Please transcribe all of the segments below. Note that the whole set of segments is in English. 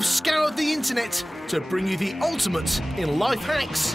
We've scoured the internet to bring you the ultimate in life hacks,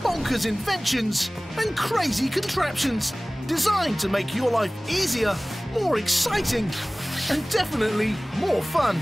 bonkers inventions, and crazy contraptions designed to make your life easier, more exciting, and definitely more fun.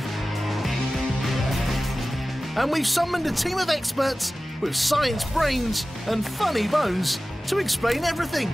And we've summoned a team of experts with science brains and funny bones to explain everything.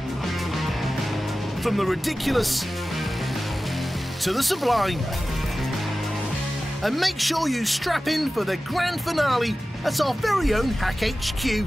From the ridiculous to the sublime. And make sure you strap in for the grand finale at our very own Hack HQ,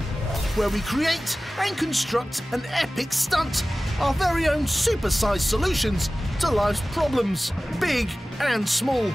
where we create and construct an epic stunt, our very own supersized solutions to life's problems, big and small,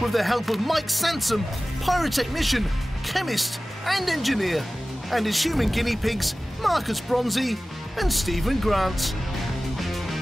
with the help of Mike Sansom, pyrotechnician, chemist, and engineer, and his human guinea pigs, Marcus Bronzy and Stephen Grant.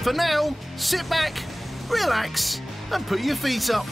For now, sit back, relax, and put your feet up.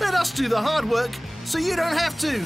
Let us do the hard work so you don't have to.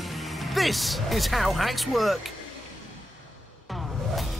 This is how hacks work.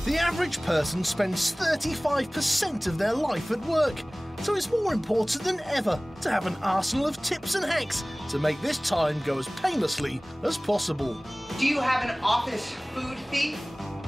The average person spends 35% of their life at work, so it's more important than ever to have an arsenal of tips and hacks to make this time go as painlessly as possible. Do you have an office food thief?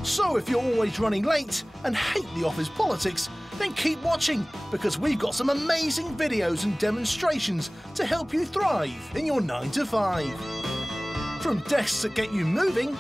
So if you're always running late and hate the office politics, then keep watching because we've got some amazing videos and demonstrations to help you thrive in your 9 to 5. From desks that get you moving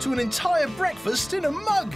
to an entire breakfast in a mug.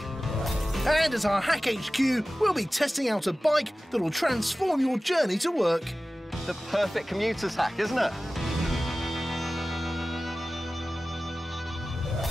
And at our Hack HQ, we'll be testing out a bike that'll transform your journey to work. The perfect commuter's hack, isn't it?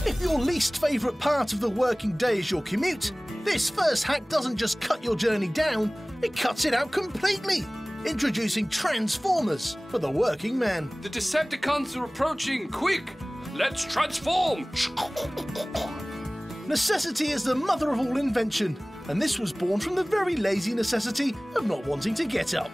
If your least favourite part of the working day is your commute, this first hack doesn't just cut your journey down, it cuts it out completely. Introducing Transformers for the working man. The Decepticons are approaching! Quick! Let's transform! Necessity is the mother of all invention, and this was born from the very lazy necessity of not wanting to get up.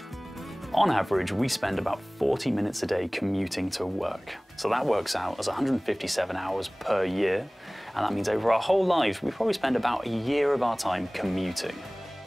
On average, we spend about 40 minutes a day commuting to work. So that works out as 157 hours per year, and that means over our whole lives, we probably spend about a year of our time commuting.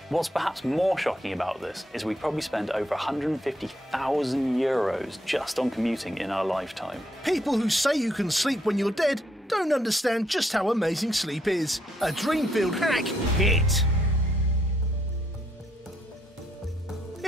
What's perhaps more shocking about this is we probably spend over 150,000 euros just on commuting in our lifetime. People who say you can sleep when you're dead don't understand just how amazing sleep is. A Dreamfield hack hit.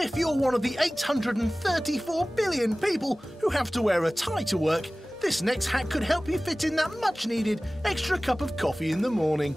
If you're one of the 834 billion people who have to wear a tie to work, this next hack could help you fit in that much needed extra cup of coffee in the morning.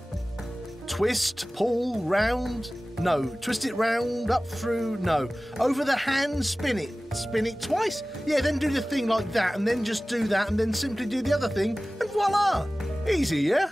Twist, pull, round. No. Twist it round, up through. No. Over the hand, spin it. Spin it twice. Yeah, then do the thing like that, and then just do that, and then simply do the other thing, and voila! Easy, yeah?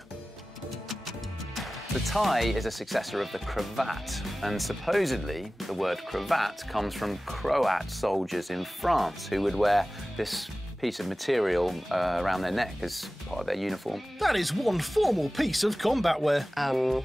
The tie is a successor of the cravat, and supposedly the word cravat comes from Croat soldiers in France who would wear this piece of material uh, around their neck as part of their uniform. That is one formal piece of combat wear. Um.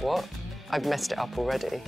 What? I've messed it up already.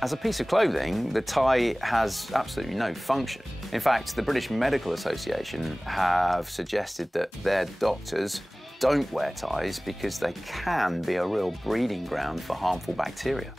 As a piece of clothing, the tie has absolutely no function. In fact, the British Medical Association have suggested that their doctors don't wear ties because they can be a real breeding ground for harmful bacteria.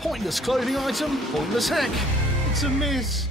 Pointless clothing item, pointless hack. It's a miss.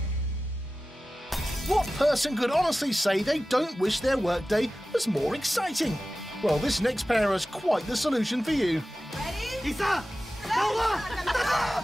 What person could honestly say they don't wish their workday was more exciting? Well, this next pair has quite the solution for you. Ready?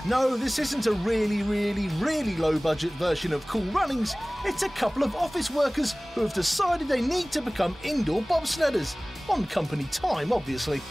No, this isn't a really, really, really low budget version of Cool Runnings. It's a couple of office workers who have decided they need to become indoor bobsledders. On company time, obviously.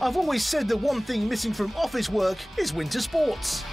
I've always said that one thing missing from office work is winter sports.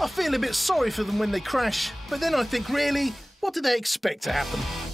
I feel a bit sorry for them when they crash, but then I think, really, what do they expect to happen?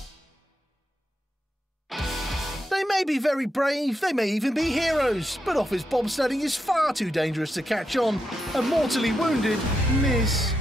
May be very brave, they may even be heroes, but office bobsledding is far too dangerous to catch on. A mortally wounded miss.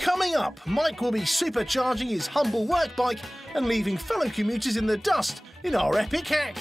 Coming up, Mike will be supercharging his humble work bike and leaving fellow commuters in the dust in our epic hack.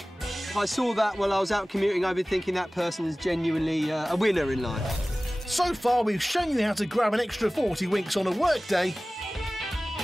I saw that while I was out commuting. I've been thinking that person is genuinely uh, a winner in life. So far, we've shown you how to grab an extra 40 winks on a workday,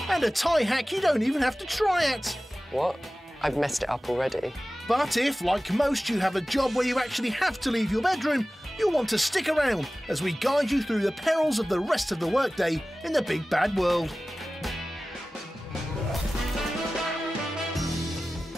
and a tie hack you don't even have to try at. What? I've messed it up already. But if, like most, you have a job where you actually have to leave your bedroom, you'll want to stick around as we guide you through the perils of the rest of the workday in the big bad world.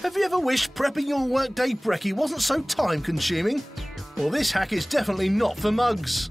Have you ever wished prepping your workday brekkie wasn't so time consuming? Well, this hack is definitely not for mugs.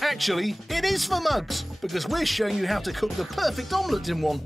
Actually, it is for mugs, because we're showing you how to cook the perfect omelette in one.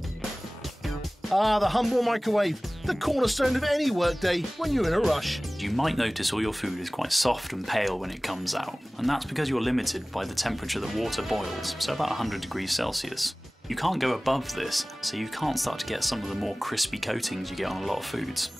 Ah, the humble microwave, the cornerstone of any workday when you're in a rush. You might notice all your food is quite soft and pale when it comes out, and that's because you're limited by the temperature that water boils, so about 100 degrees Celsius. You can't go above this, so you can't start to get some of the more crispy coatings you get on a lot of foods.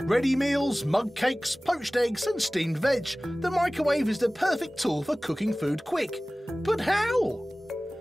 Ready meals, mug cakes, poached eggs, and steamed veg. The microwave is the perfect tool for cooking food quick. But how?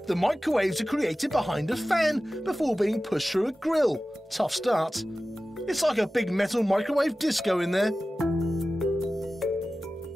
The microwaves are created behind a fan before being pushed through a grill. Tough start. It's like a big metal microwave disco in there.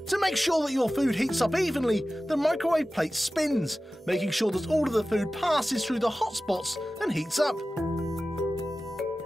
To make sure that your food heats up evenly, the microwave plate spins, making sure that all of the food passes through the hot spots and heats up.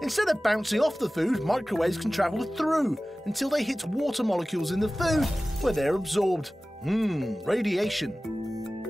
Instead of bouncing off the food, microwaves can travel through until they hit water molecules in the food where they're absorbed. Mmm, radiation.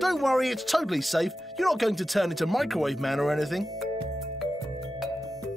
Don't worry, it's totally safe. You're not going to turn into Microwave Man or anything.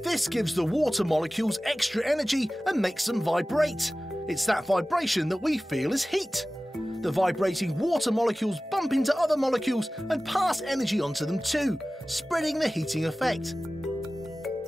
This gives the water molecules extra energy and makes them vibrate. It's that vibration that we feel as heat. The vibrating water molecules bump into other molecules and pass energy onto them too, spreading the heating effect.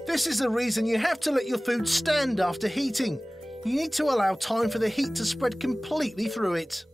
This is the reason you have to let your food stand after heating. You need to allow time for the heat to spread completely through it.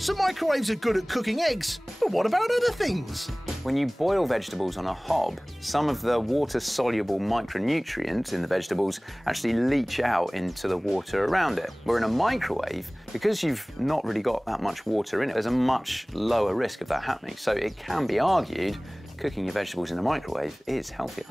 So microwaves are good at cooking eggs, but what about other things? When you boil vegetables on a hob, some of the water-soluble micronutrients in the vegetables actually leach out into the water around it. Where in a microwave, because you've not really got that much water in it, there's a much lower risk of that happening. So it can be argued cooking your vegetables in a microwave is healthier.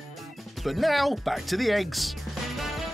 But now, back to the eggs.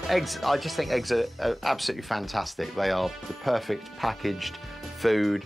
Eggs, I just think eggs are, are absolutely fantastic. They are the perfect packaged food.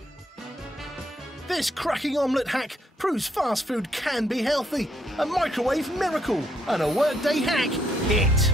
This cracking omelette hack proves fast food can be healthy. A microwave miracle and a workday hack hit.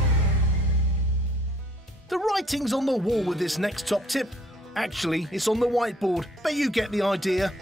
The writing's on the wall with this next top tip. Actually, it's on the whiteboard, but you get the idea.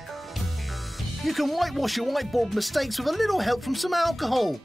You can whitewash your whiteboard mistakes with a little help from some alcohol.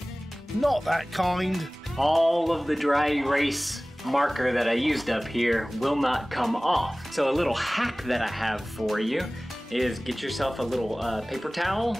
Not that kind. all of the dry erase marker that I used up here will not come off. So a little hack that I have for you is get yourself a little uh, paper towel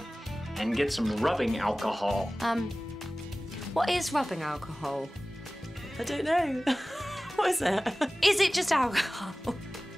and get some rubbing alcohol. Um, what is rubbing alcohol? I don't know. what is it? Is it just alcohol?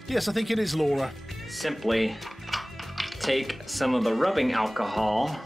Yes, I think it is, Laura. Simply take some of the rubbing alcohol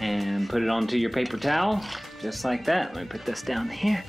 and put it onto your paper towel, just like that. Let me put this down here.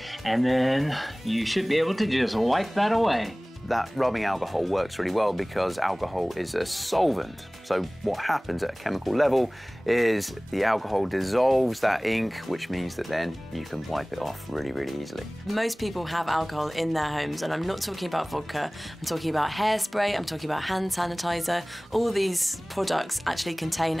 And then you should be able to just wipe that away. That rubbing alcohol works really well because alcohol is a solvent. So what happens at a chemical level is the alcohol dissolves that ink, which means that then you can wipe it off really, really easily. Most people have alcohol in their homes, and I'm not talking about vodka. I'm talking about hairspray, I'm talking about hand sanitizer. All these products actually contain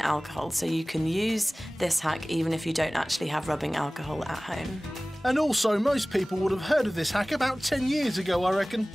alcohol, so you can use this hack even if you don't actually have rubbing alcohol at home. And also, most people would have heard of this hack about 10 years ago, I reckon.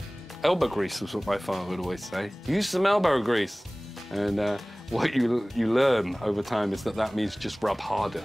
Elbow grease is what my father would always say. Use some elbow grease. And uh, what you, you learn over time is that that means just rub harder.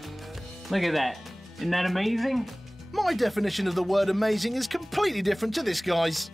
Look at that. Isn't that amazing? My definition of the word amazing is completely different to this guy's.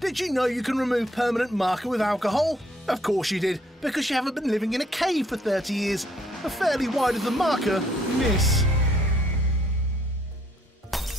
Did you know you can remove permanent marker with alcohol? Of course you did, because you haven't been living in a cave for 30 years. A fairly wide of the marker, miss.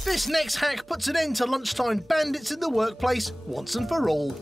This next hack puts an end to lunchtime bandits in the workplace once and for all.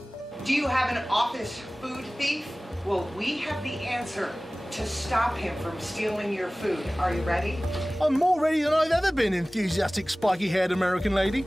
Do you have an office food thief? Well, we have the answer to stop him from stealing your food. Are you ready? I'm more ready than I've ever been, enthusiastic, spiky haired American lady.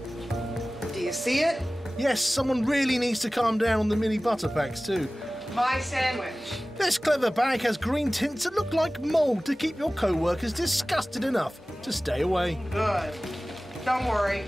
Do you see it? Yes, someone really needs to calm down on the mini butter packs, too. My sandwich. This clever bag has green tints that look like mould to keep your co workers disgusted enough to stay away. Good. Don't worry.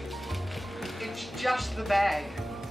It's just the bag.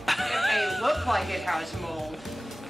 It may look like it has mold,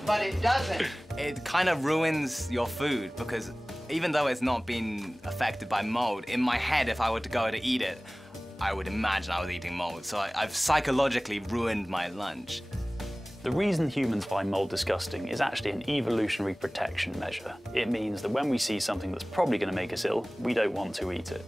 but it doesn't. It kind of ruins your food because even though it's not been affected by mold, in my head, if I were to go to eat it, I would imagine I was eating mold. So I, I've psychologically ruined my lunch. The reason humans find mold disgusting is actually an evolutionary protection measure. It means that when we see something that's probably going to make us ill, we don't want to eat it.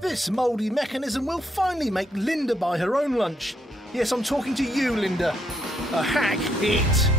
This mouldy mechanism will finally make Linda buy her own lunch. Yes, I'm talking to you, Linda. A hack hit.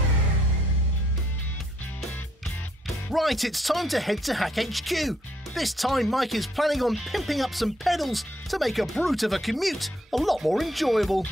Right, it's time to head to Hack HQ. This time, Mike is planning on pimping up some pedals to make a brute of a commute a lot more enjoyable.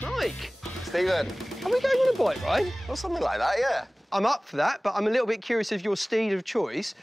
Mike, Stephen. are we going on a bike ride? Or something like that, yeah. I'm up for that, but I'm a little bit curious of your steed of choice.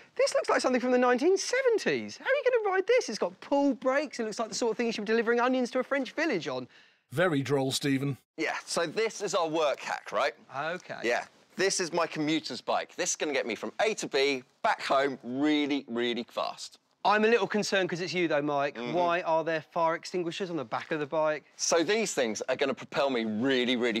This looks like something from the 1970s. How are you going to ride this? It's got pull brakes. It looks like the sort of thing you should be delivering onions to a French village on. Very droll, Stephen. Yeah, so this is our work hack, right? OK. Yeah. This is my commuter's bike. This is going to get me from A to B, back home, really, really fast. I'm a little concerned because it's you, though, Mike. Mm-hmm. Why are there fire extinguishers on the back of the bike? So these things are going to propel me really, really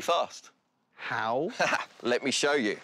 fast. How? Let me show you.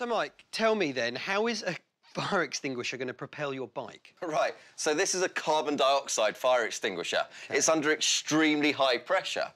So, Mike, tell me then, how is a fire extinguisher going to propel your bike? Right, so this is a carbon dioxide fire extinguisher. It's under extremely high pressure.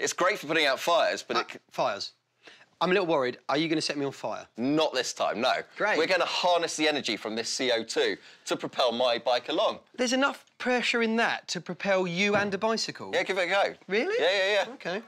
It's great for putting out fires, but uh, it... Fires. I'm a little worried. Are you going to set me on fire? Not this time, no. Great. We're going to harness the energy from this CO2 to propel my bike along. There's enough pressure in that to propel you and a bicycle. Yeah, give it a go. Really? Yeah, yeah, yeah. OK.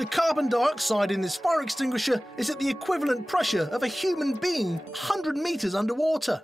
The carbon dioxide in this fire extinguisher is at the equivalent pressure of a human being 100 metres underwater.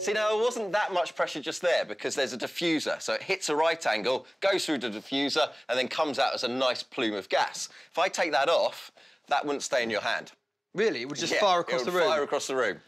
See, now, there wasn't that much pressure just there because there's a diffuser. So it hits a right angle, goes through the diffuser, and then comes out as a nice plume of gas. If I take that off, that wouldn't stay in your hand. Really? It would just Yeah, fire across the room? fire across the room.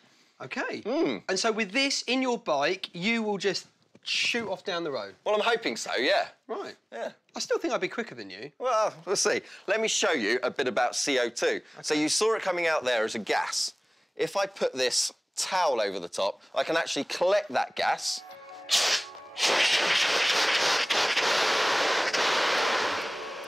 OK. Hmm. And so with this in your bike, you will just shoot off down the road? Well, I'm hoping so, yeah. Right. Yeah. I still think I'd be quicker than you. Well, we'll see. Let me show you a bit about CO2. So you saw it coming out there as a gas. If I put this towel over the top, I can actually collect that gas.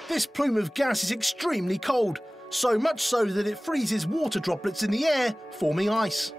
This plume of gas is extremely cold, so much so that it freezes water droplets in the air, forming ice.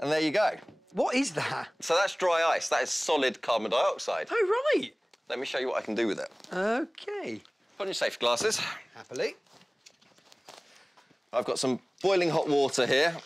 And there you go. What is that? So that's dry ice. That is solid carbon dioxide. Oh, right. Let me show you what I can do with it. OK. Put on your safety glasses. Happily. I've got some boiling hot water here.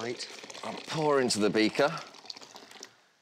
Right. I'll pour into the beaker.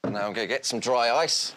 Now I'm going to get some dry ice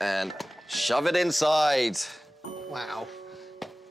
and shove it inside. Wow.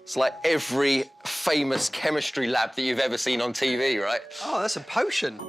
It's like every famous chemistry lab that you've ever seen on TV, right? Oh, that's a potion.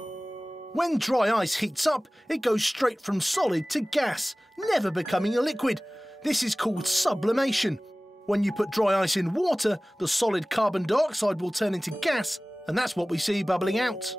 When dry ice heats up, it goes straight from solid to gas, never becoming a liquid. This is called sublimation. When you put dry ice in water, the solid carbon dioxide will turn into gas, and that's what we see bubbling out.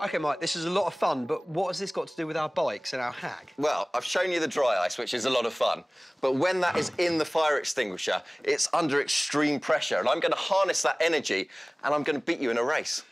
OK, Mike, this is a lot of fun, but what has this got to do with our bikes and our hack? Well, I've shown you the dry ice, which is a lot of fun. But when that is in the fire extinguisher, it's under extreme pressure. And I'm going to harness that energy and I'm going to beat you in a race.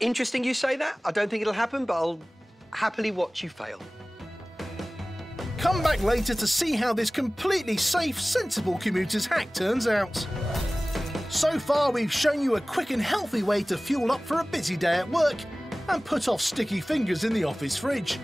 Interesting you say that. I don't think it'll happen, but I'll happily watch you fail. Come back later to see how this completely safe, sensible commuter's hack turns out. So far, we've shown you a quick and healthy way to fuel up for a busy day at work and put off sticky fingers in the office fridge.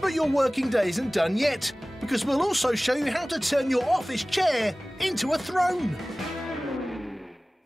But your working day isn't done yet, because we'll also show you how to turn your office chair into a throne.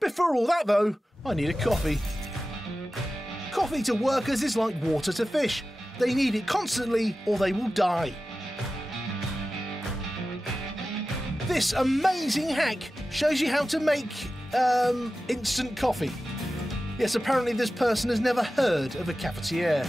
Before all that, though, I need a coffee. Coffee to workers is like water to fish. They need it constantly or they will die. This amazing hack shows you how to make um, instant coffee. Yes, apparently this person has never heard of a cafetiere.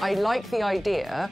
I like the idea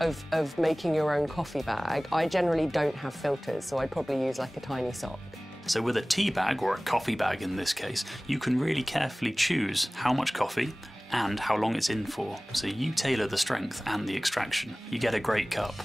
of, of making your own coffee bag. I generally don't have filters, so I'd probably use like a tiny sock. So with a tea bag, or a coffee bag in this case, you can really carefully choose how much coffee and how long it's in for. So you tailor the strength and the extraction. You get a great cup.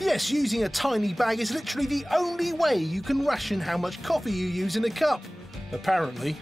Yes, using a tiny bag is literally the only way you can ration how much coffee you use in a cup. Apparently.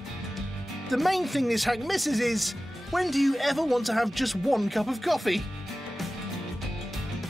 The main thing this hack misses is When do you ever want to have just one cup of coffee?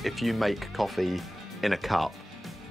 If you make coffee in a cup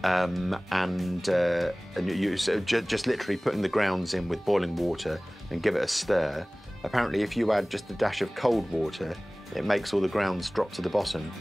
um, and, uh, and you so ju- just literally putting the grounds in with boiling water and give it a stir, apparently if you add just a dash of cold water, it makes all the grounds drop to the bottom.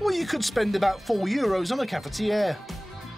Well, you could spend about 4 euros on a cafetiere.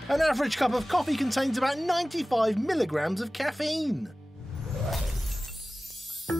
An average cup of coffee contains about 95 milligrams of caffeine.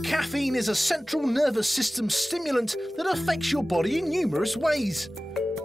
Caffeine is a central nervous system stimulant that affects your body in numerous ways.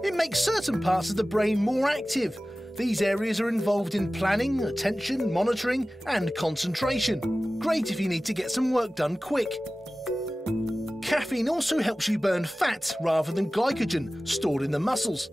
It makes certain parts of the brain more active. These areas are involved in planning, attention, monitoring, and concentration. Great if you need to get some work done quick. Caffeine also helps you burn fat rather than glycogen stored in the muscles.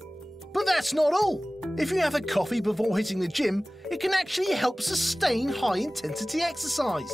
But that's not all. If you have a coffee before hitting the gym, it can actually help sustain high intensity exercise.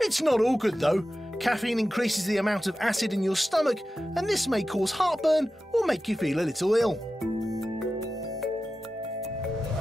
It's not all good though. Caffeine increases the amount of acid in your stomach, and this may cause heartburn or make you feel a little ill.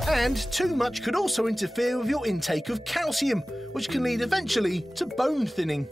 And too much could also interfere with your intake of calcium, which can lead eventually to bone thinning.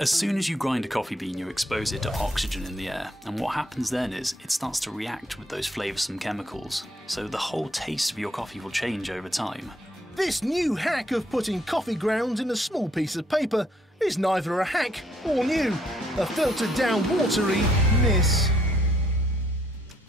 As soon as you grind a coffee bean, you expose it to oxygen in the air, and what happens then is it starts to react with those flavoursome chemicals, so the whole taste of your coffee will change over time. This new hack of putting coffee grounds in a small piece of paper is neither a hack or new, a filtered down watery miss.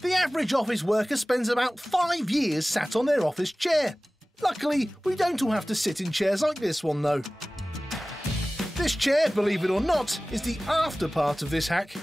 The average office worker spends about five years sat on their office chair. Luckily, we don't all have to sit in chairs like this one though. This chair, believe it or not, is the after part of this hack.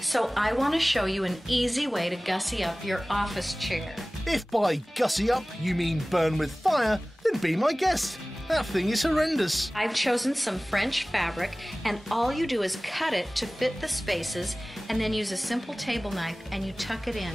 So I want to show you an easy way to gussy up your office chair. If by gussy up you mean burn with fire, then be my guest. That thing is horrendous. I've chosen some French fabric, and all you do is cut it to fit the spaces, and then use a simple table knife and you tuck it in.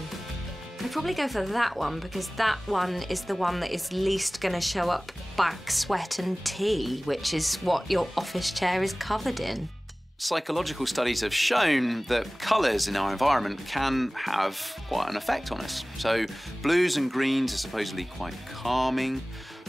I'd probably go for that one because that one is the one that is least going to show up back sweat and tea, which is what your office chair is covered in. Psychological studies have shown that colours in our environment can have quite an effect on us. So, blues and greens are supposedly quite calming,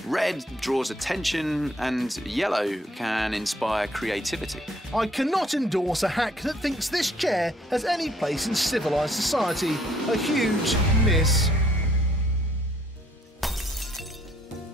red draws attention, and yellow can inspire creativity. I cannot endorse a hack that thinks this chair has any place in civilised society. A huge miss.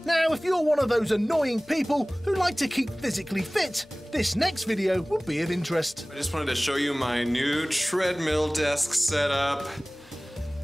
Now, if you're one of those annoying people who like to keep physically fit, this next video will be of interest. I just wanted to show you my new treadmill desk setup.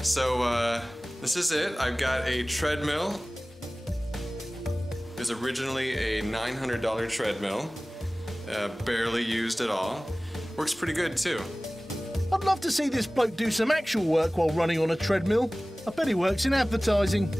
So, uh, this is it. I've got a treadmill. Was originally a $900 treadmill, uh, barely used at all. Works pretty good too. I'd love to see this bloke do some actual work while running on a treadmill. I bet he works in advertising.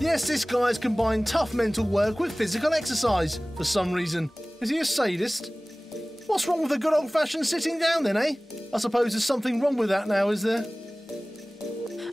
Yes, this guy has combined tough mental work with physical exercise for some reason. Is he a sadist? What's wrong with a good old fashioned sitting down then, eh? I suppose there's something wrong with that now, is there?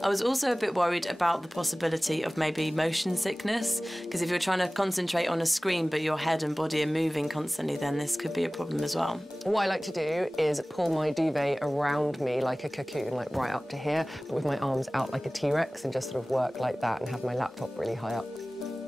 I was also a bit worried about the possibility of maybe motion sickness, because if you're trying to concentrate on a screen but your head and body are moving constantly, then this could be a problem as well. What I like to do is pull my duvet around me like a cocoon, like right up to here, but with my arms out like a T-Rex and just sort of work like that and have my laptop really high up.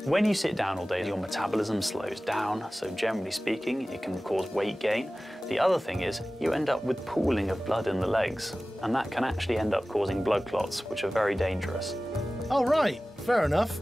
When you sit down all day, your metabolism slows down, so generally speaking, it can cause weight gain. The other thing is, you end up with pooling of blood in the legs, and that can actually end up causing blood clots, which are very dangerous. All right, fair enough.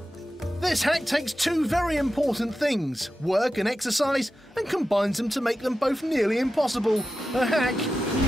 This hack takes two very important things, work and exercise, and combines them to make them both nearly impossible. A hack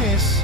miss.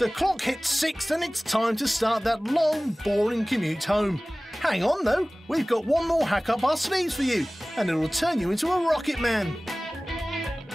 The clock hits six and it's time to start that long, boring commute home. Hang on though, we've got one more hack up our sleeves for you, and it'll turn you into a rocket man.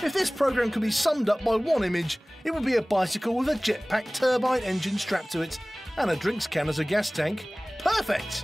If this program could be summed up by one image, it would be a bicycle with a jetpack turbine engine strapped to it, and a drinks can as a gas tank. Perfect!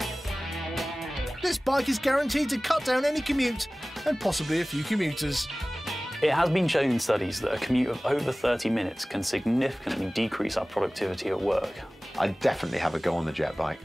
This bike is guaranteed to cut down any commute, and possibly a few commuters. It has been shown in studies that a commute of over 30 minutes can significantly decrease our productivity at work. I'd definitely have a go on the jet bike.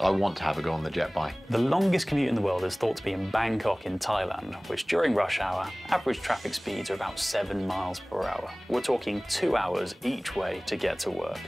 I want to have a go on the jet bike. The longest commute in the world is thought to be in Bangkok in Thailand, which during rush hour, average traffic speeds are about 7 miles per hour. We're talking two hours each way to get to work.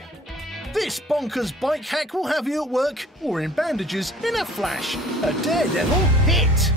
This bonkers bike hack will have you at work or in bandages in a flash. A daredevil hit!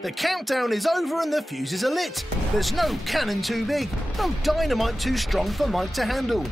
The countdown is over and the fuses are lit. There's no cannon too big, no dynamite too strong for Mike to handle.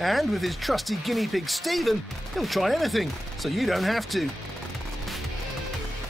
And with his trusty guinea pig Stephen, he'll try anything, so you don't have to.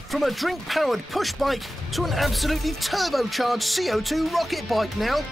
From a drink powered push bike to an absolutely turbocharged CO2 rocket bike now.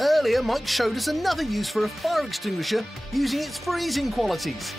Earlier, Mike showed us another use for a fire extinguisher using its freezing qualities.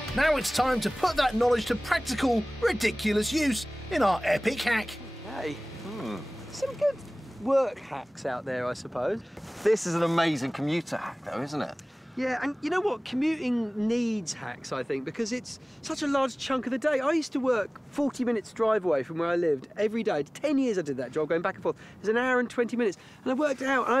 Now it's time to put that knowledge to practical, ridiculous use in our epic hack. Hey, hmm, some good work hacks out there, I suppose. This is an amazing commuter hack, though, isn't it? Yeah, and you know what? Commuting needs hacks, I think, because it's such a large chunk of the day. I used to work 40 minutes drive away from where I lived every day. 10 years I did that job, going back and forth. It was an hour and 20 minutes. And I worked out, and I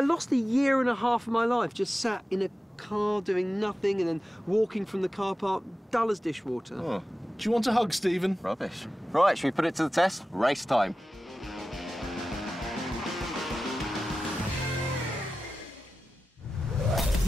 lost a year and a half of my life just sat in a car doing nothing and then walking from the car park, dull as dishwater. Oh. Do you want a hug, Stephen? Rubbish. Right, should we put it to the test? Race time.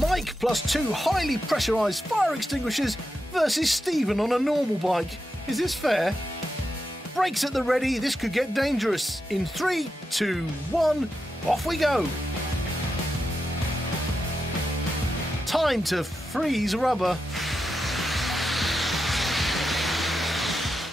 Mike plus two highly pressurised fire extinguishers versus Stephen on a normal bike. Is this fair? Brakes at the ready, this could get dangerous. In three, two, one, off we go. Time to freeze rubber.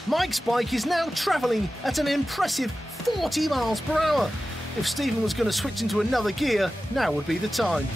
Mike's bike is now travelling at an impressive 40 miles per hour. If Stephen was going to switch into another gear, now would be the time.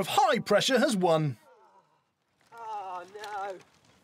Of high pressure has won. Oh, no.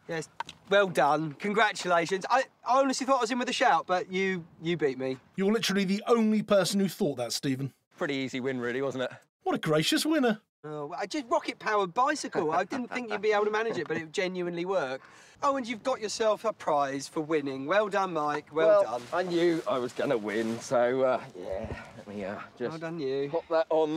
Yes, well done. Congratulations. I, I honestly thought I was in with a shout, but you you beat me. You're literally the only person who thought that, Stephen. Pretty easy win, really, wasn't it? What a gracious winner. Oh, I just rocket powered bicycle. I didn't think you'd be able to manage it, but it genuinely worked. Oh, and you've got yourself a prize for winning. Well done, Mike. Well, done. I knew I was going to win, so uh, yeah, let me uh, just Well done, you. pop that on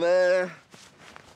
there.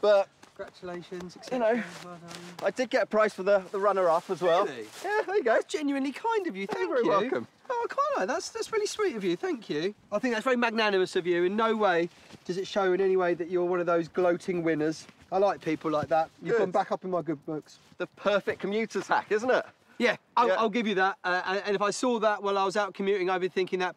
But Congratulations. you know, Well. I did get a prize for the, the runner-up as well. Really? Yeah, there you go. That's genuinely kind of you. Thank very you. welcome. Oh, I quite like that. That's, that's really sweet of you. Thank you. I think that's very magnanimous of you. In no way does it show in any way that you're one of those gloating winners. I like people like that. You've Good. gone back up in my good books. The perfect commuter's hack, isn't it? Yeah, I'll, Yeah. I'll give you that. Uh, and- if I saw that while I was out commuting, I'd be thinking that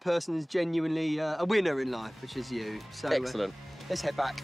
person is genuinely uh, a winner in life, which is you. So, uh, Excellent. let's head back.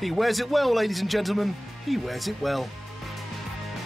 He wears it well, ladies and gentlemen. He wears it well.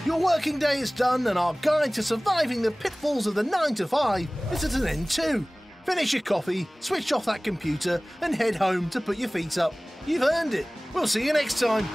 Your working day is done, and our guide to surviving the pitfalls of the 9 to 5 is at an end too. Finish your coffee, switch off that computer, and head home to put your feet up. You've earned it. We'll see you next time.